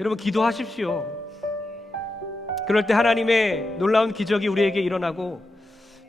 여러분 기도하십시오. 그럴 때 하나님의 놀라운 기적이 우리에게 일어나고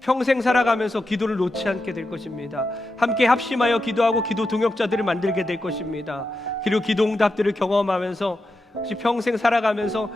평생 살아가면서 기도를 놓지 않게 될 것입니다. 함께 합심하여 기도하고 기도 동역자들을 만들게 될 것입니다. 그리고 기도 응답들을 경험하면서 혹시 평생 살아가면서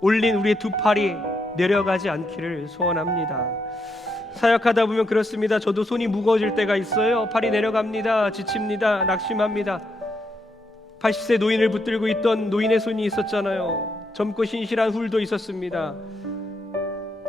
올린 우리의 두 팔이 내려가지 않기를 소원합니다. 사역하다 보면 그렇습니다. 저도 손이 무거워질 때가 있어요. 팔이 내려갑니다. 지칩니다. 낙심합니다. 80세 노인을 붙들고 있던 노인의 손이 있었잖아요. 젊고 신실한 훌도 있었습니다.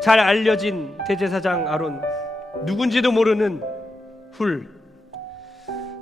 잘 알려진 대제사장 아론, 누군지도 모르는 훌.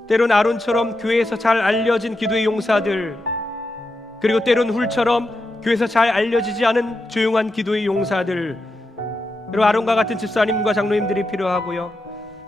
때론 아론처럼 교회에서 잘 알려진 기도의 용사들, 그리고 때론 훌처럼 교회에서 잘 알려지지 않은 조용한 기도의 용사들, 그리고 아론과 같은 집사님과 장로님들이 필요하고요.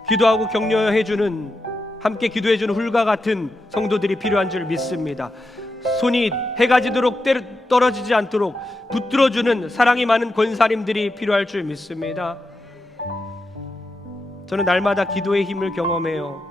기도하고 격려해주는 함께 기도해 주는 훌과 같은 성도들이 필요한 줄 믿습니다. 손이 해가 지도록 떨어지지 않도록 붙들어 주는 사랑이 많은 권사님들이 필요할 줄 믿습니다. 저는 날마다 기도의 힘을 경험해요.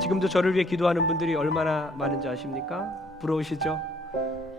지금도 저를 위해 기도하는 분들이 얼마나 많은지 아십니까? 부러우시죠?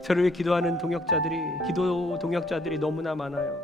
저를 위해 기도하는 동역자들이 기도 동역자들이 너무나 많아요.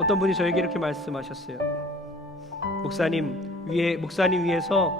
어떤 분이 저에게 이렇게 말씀하셨어요. 목사님 위에 목사님 위해서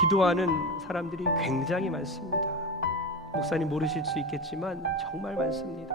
기도하는 사람들이 굉장히 많습니다. 목사님 모르실 수 있겠지만 정말 많습니다.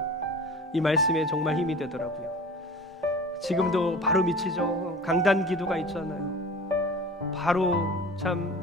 이 말씀에 정말 힘이 되더라고요. 지금도 바로 미치죠. 강단 기도가 있잖아요. 바로 참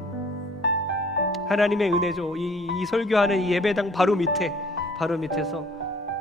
하나님의 은혜죠. 이, 이 설교하는 이 예배당 바로 밑에 바로 밑에서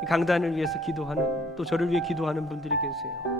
이 강단을 위해서 기도하는 또 저를 위해 기도하는 분들이 계세요.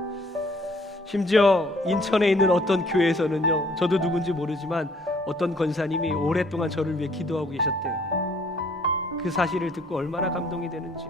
심지어 인천에 있는 어떤 교회에서는요. 저도 누군지 모르지만 어떤 권사님이 오랫동안 저를 위해 기도하고 계셨대요. 그 사실을 듣고 얼마나 감동이 되는지.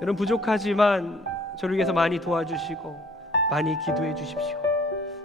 여러분 부족하지만 저를 위해서 많이 도와주시고 많이 기도해 주십시오.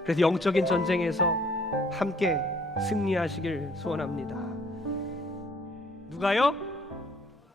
그래서 영적인 전쟁에서 함께 승리하시길 소원합니다. 누가요?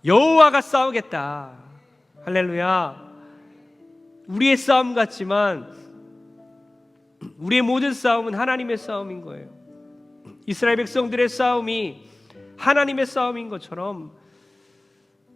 여호와가 싸우겠다. 할렐루야. 우리의 싸움 같지만 우리의 모든 싸움은 하나님의 싸움인 거예요. 이스라엘 백성들의 싸움이 하나님의 싸움인 것처럼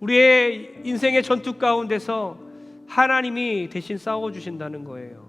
우리의 인생의 전투 가운데서 하나님이 대신 싸워 주신다는 거예요.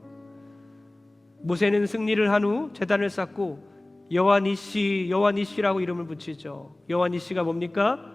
모세는 승리를 한 후 제단을 쌓고 여호와 니시 여호와 니시라고 이름을 붙이죠. 여호와 니시가 뭡니까?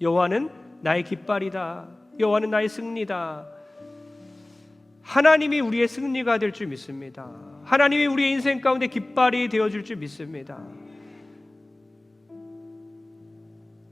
여호와는 나의 깃발이다. 여호와는 나의 승리다. 하나님이 우리의 승리가 될 줄 믿습니다. 하나님이 우리의 인생 가운데 깃발이 되어 줄 줄 믿습니다.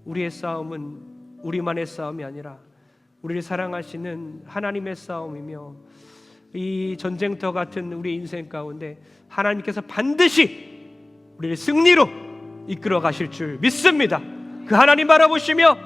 우리의 싸움은 우리만의 싸움이 아니라 우리를 사랑하시는 하나님의 싸움이며 이 전쟁터 같은 우리 인생 가운데 하나님께서 반드시 우리를 승리로 이끌어 가실 줄 믿습니다. 그 하나님 바라보시며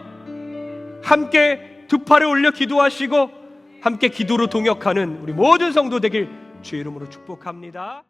함께 두 팔을 올려 기도하시고 함께 기도로 동역하는 우리 모든 성도 되길 주의 이름으로 축복합니다.